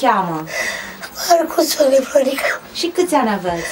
cheamă? Marcusul Florica. Și câți ani aveți?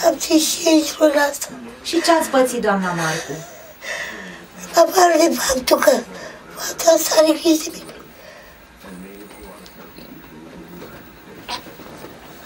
75 luna asta. Și ce ați pățit, doamna Marcu? Afară de faptul că fata asta are grijă de mine.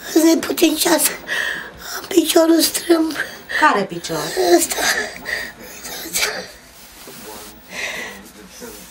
Azi neputincioasă. Am piciorul strâmb. Care picior? Ăsta.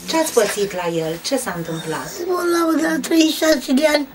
Ce ați pățit la el? Ce s-a întâmplat? Bolnavă de la 36 de ani.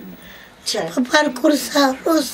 Ce? Pe parcurs a os,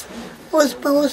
os pe os.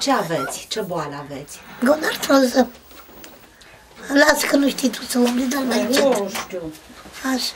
Ce aveți? Ce boală aveți? Gonartroză. Lasă că nu știi tu să umbli, dar mai încet. Nu știu. Așa.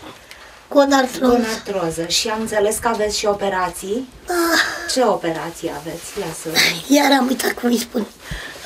Gonartroză. Gonartroză. Și am înțeles că aveți și operații? Ah, Ce operații aveți? Ia să... iar am uitat cum îi spun.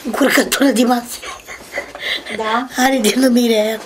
Încurcătură de masă. Da? Are denumirea aia,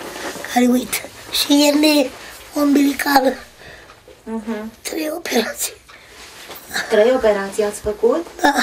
care uită. Și ierne umbilicală. Mhm. Trei operații. Trei operații ați făcut? Da.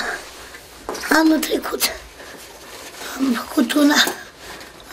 Anul trecut am făcut una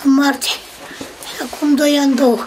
în martie și acum doi ani două.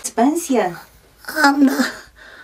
Ați pensie? Am, da.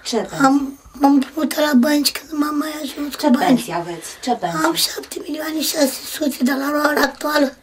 Ce pensie? Am, m-am putut la bănci când m-am mai ajuns Ce cu bani. pensie aveți? Ce Am pensie? 7 milioane 600, dar la ora actuală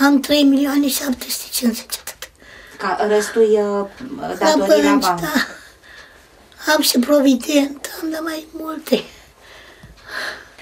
am 3 milioane 750. Atât. Ca restul e uh, La datorii la bănci, bancă. da. Am și provident, am de mai multe.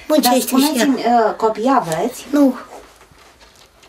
Dar Muncește și ea. spuneți-mi, uh, copii aveți? Nu,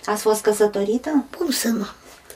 Ați fost căsătorită? cum să nu?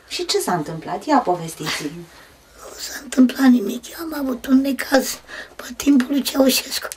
Și ce s-a întâmplat? Ia povestiți-mi. Nu s-a întâmplat nimic. Eu am avut un necaz pe timpul lui Ceaușescu.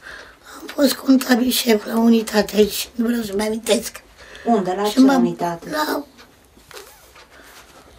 Am fost contabil șef la unitate aici, nu vreau să-mi amintesc. Unde? La Și ce m-am- unitate? La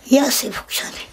Iase Focșane.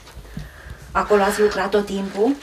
Acolo ați lucrat tot timpul?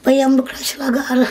Păi am lucrat și la gară.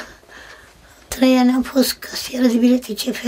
Trei ani am fost casieră de bilete CFR.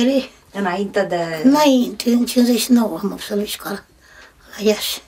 Înainte de Înainte, în 59 am absolvit școala la Iași.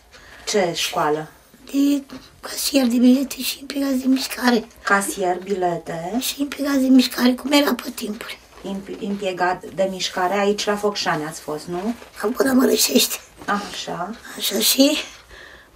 ce școală? De casier de bilete și implicați de mișcare. Casier, bilete, Și implicați de mișcare, cum era pe timpuri. imp- impiegat de mișcare. Aici la Focșani ați fost, nu? Am până mă rășește. Așa. Așa și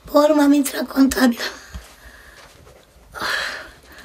pe urmă am intrat contabil.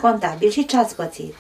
Contabil. Și ce ați pățit?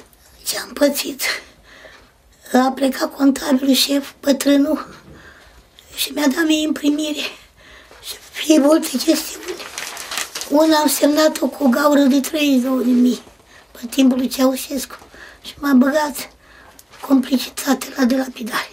Ce am pățit? A plecat contabilul șef, bătrânul, și mi-a dat mie imprimire. Și fie multe chestiuni. Una am semnat-o cu o gaură de 32 de mii pe timpul lui Ceaușescu și m-a băgat complicitate la delapidare.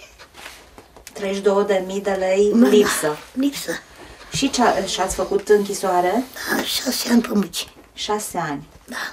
32.000 de lei Da, lipsă. Lipsă. Și ce a- și ați făcut închisoare? Da, șase ani pe muci. Șase ani. Da.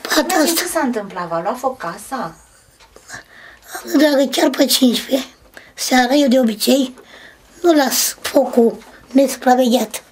Pata Spuneți-mi asta, ce s-a întâmplat? V-a luat foc casa? Dragă, chiar pe 15, seara, eu de obicei nu las focul nesupravegheat.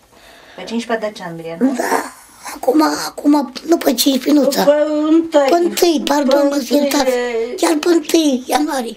Pe 15 decembrie, nu? Da, acum, acum, nu pe 15 minuța. Pe întâi. Pe întâi, pardon, mă întâi. iertați, chiar pe întâi ianuarie.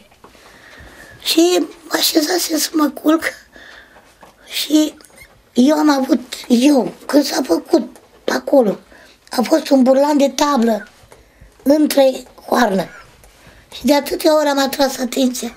Și mă așezasem să mă culc și eu am avut, eu, când s-a făcut acolo, a fost un burlan de tablă între coarnă. Și de atâtea ori am atras atenția.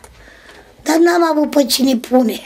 Dar n-am avut pe cine pune.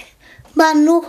Ba nu.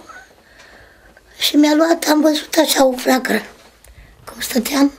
Și mi-a luat, am văzut așa o flacără. Cum stăteam,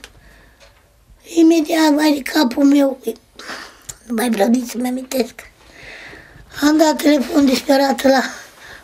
Imediat mai de capul meu, nu mai vreau nici să-mi amintesc. Am dat telefon disperat la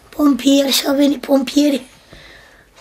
pompieri și au venit pompieri.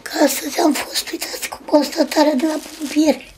Că astăzi am fost, uitați, cu constatarea de la pompieri.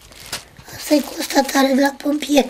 Asta e constatarea de la pompieri.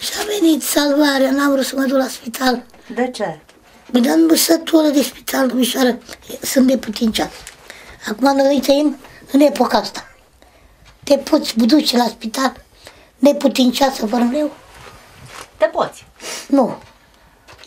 Și a venit salvarea, n-am vrut să mă duc la spital. De ce? Mă dăm băsătură de spital, domnișoară, sunt neputincioasă. Acum noi trăim în epoca asta. Te poți duce la spital neputincioasă fără leu? Te poți. Nu.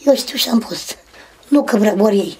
Eu știu și am fost. Nu că vrea vor ei.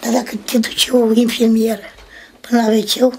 Dar dacă te duce o infirmieră până la wc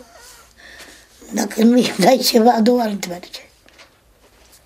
dacă nu îi dai ceva, a doua ori te mai duce.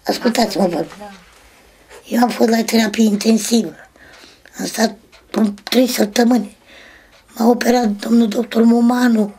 Ascultați-mă, vă. Da. Eu am fost la terapie intensivă. Am stat în trei săptămâni. M-a operat domnul doctor Momanu,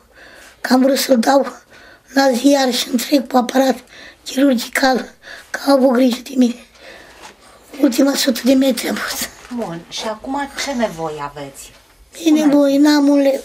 că am vrut să-l dau la ziar și întreg cu aparat chirurgical, că au avut grijă de mine. Ultima sută de metri am fost. Bun. Și acum ce nevoie aveți? E nevoie, n-am un leu.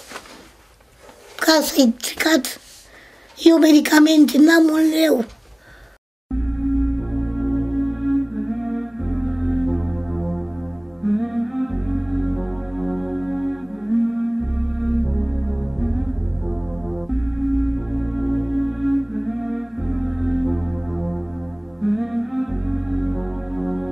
Casa e stricat. Eu medicamente, n-am un leu.